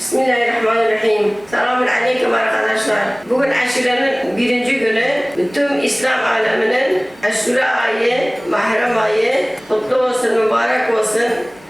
Bismillahirrahmanirrahim. Selamun aleyküm arkadaşlar. Bugün aşurenin birinci günü. Bütün İslam aleminin aşure ayı, mahrem ayı kutlu olsun, mübarek olsun.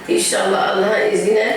İnşallah Allah'ın izniyle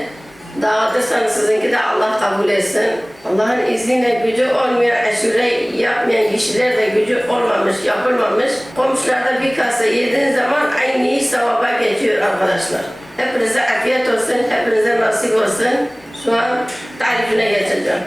dağıtırsanız sizinki de Allah kabul etsin. Allah'ın izniyle gücü olmayan aşure yapmayan kişiler de gücü olmamış, yapılmamış. Komşularda bir kasa yediğin zaman aynı sevaba geçiyor arkadaşlar. Hepinize afiyet olsun, hepinize nasip olsun. Şu an tarifine geçeceğim.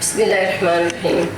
Bismillahirrahmanirrahim.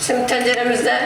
Şimdi tenceremizde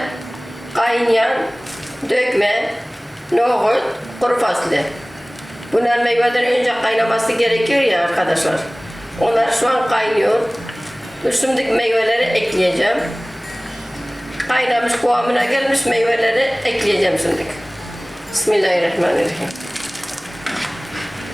kaynayan dökme, nohut, kuru fasulye. Bunlar meyveden önce kaynaması gerekiyor ya arkadaşlar. Onlar şu an kaynıyor. Üstümdeki meyveleri ekleyeceğim. Kaynamış kıvamına gelmiş meyveleri ekleyeceğim şimdi. Bismillahirrahmanirrahim.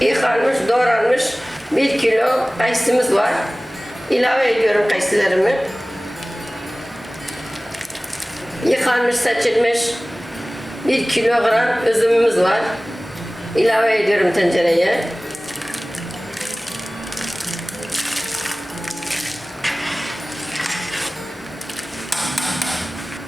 Yıkanmış, doğranmış bir kilo kayısımız var. İlave ediyorum kayısılarımı. Yıkanmış, seçilmiş bir kilogram üzümümüz var. İlave ediyorum tencereye.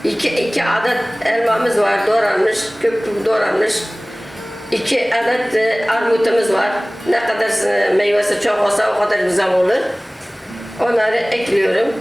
İki, iki adet elmamız var doğranmış, küp doğranmış. İki adet e, armutumuz var. Ne kadar e, meyvesi çok olsa o kadar güzel olur. Onları ekliyorum.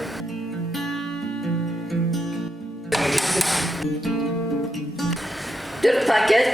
Dört paket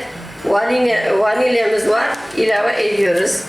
vanilya, vanilyamız var. ilave ediyoruz.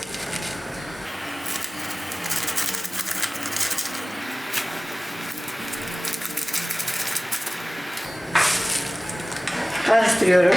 Karıştırıyorum.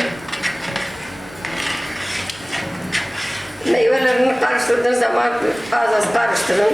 Meyvelerini karıştırdığın zaman az az karıştırın.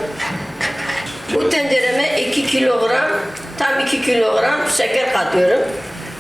Bu tencereme 2 kilogram, tam 2 kilogram şeker katıyorum.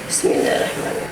Bismillahirrahmanirrahim.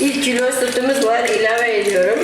Bir kilo sütümüz var, ilave ediyorum.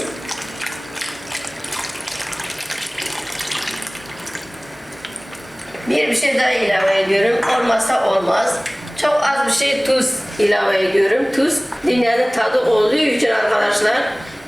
Bir şey daha ilave ediyorum. Olmazsa olmaz. Çok az bir şey tuz ilave ediyorum. Tuz dünyanın tadı olduğu için arkadaşlar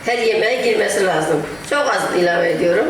her yemeğe girmesi lazım. Çok az ilave ediyorum.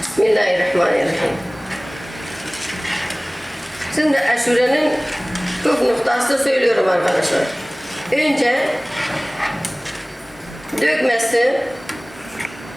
Bismillahirrahmanirrahim. Şimdi aşurenin püf noktasını söylüyorum arkadaşlar. Önce dökmesi,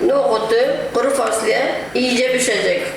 nohutu, kuru fasulye iyice pişecek.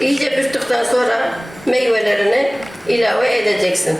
İyice piştikten sonra meyvelerini ilave edeceksin.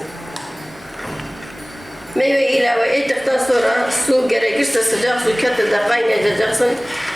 Meyve ilave ettikten sonra su gerekirse sıcak su kettle'da kaynatacaksın,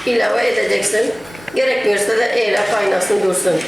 ilave edeceksin. Gerekmiyorsa da eyle kaynasın dursun.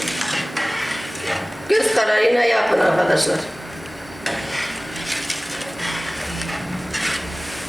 Göz kararıyla yapın arkadaşlar.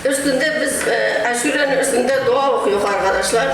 Üstünde biz e, aşurenin üstünde dua okuyoruz arkadaşlar.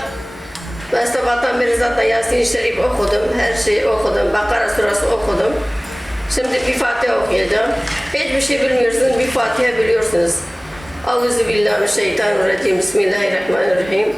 Ben sabahtan beri zaten Yasin-i Şerif okudum, her şeyi okudum, Bakara surası okudum. Şimdi bir Fatiha okuyacağım. Hiçbir şey bilmiyorsunuz, bir Fatiha biliyorsunuz. Euzubillahimineşşeytanirracim. Bismillahirrahmanirrahim.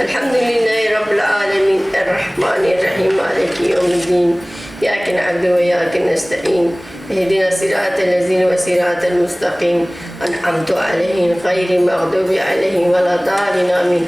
Elhamdülillahi Rabbil alemin. Errahmanirrahim. Maliki yevmiddin. İyyâke na'budu ve iyyâke nesta'in. اهدنا صراط الذين وصراط المستقيم أنعمت عليهم غير المغضوب عليهم ولا الضالين آمين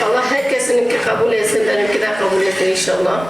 Allah herkesininki kabul etsin, benimki de kabul etsin inşallah.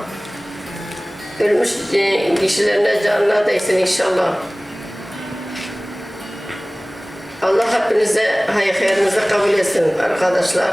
Ölmüş e, kişilerine canına değsin inşallah. Allah hepinize hayır hayrınızı kabul etsin arkadaşlar.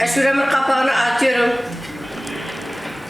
Aşuremin kapağını atıyorum.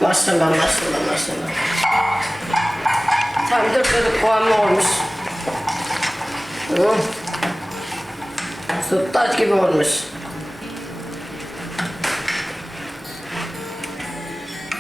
Maşallah maşallah maşallah. Tam dört dört kıvamı olmuş. Hı. Sütlaç gibi olmuş.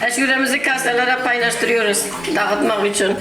Aşuremizi kaselere paylaştırıyoruz dağıtmak için.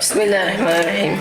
Bismillahirrahmanirrahim.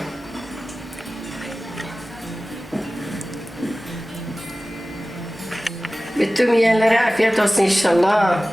Bütün yiyenlere afiyet olsun inşallah.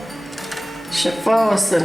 Şifa olsun.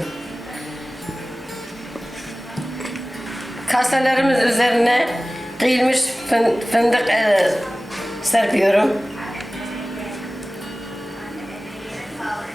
Kaselerimiz üzerine kıyılmış fın- fındık e, serpiyorum.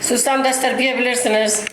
Susam destekleyebilirsiniz.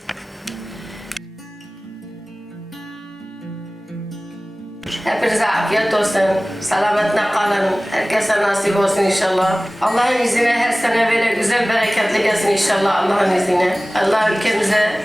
Hepinize afiyet olsun. Selametle kalın. Herkese nasip olsun inşallah. Allah'ın izniyle her sene böyle güzel bereketli gelsin inşallah Allah'ın izniyle. Allah ülkemize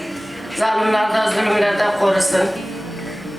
zalimlerden, zulümlerden korusun.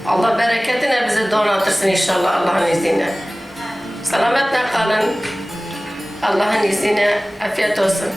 Allah bereketine bizi donatırsın inşallah Allah'ın izniyle. Selametle kalın. Allah'ın izniyle afiyet olsun.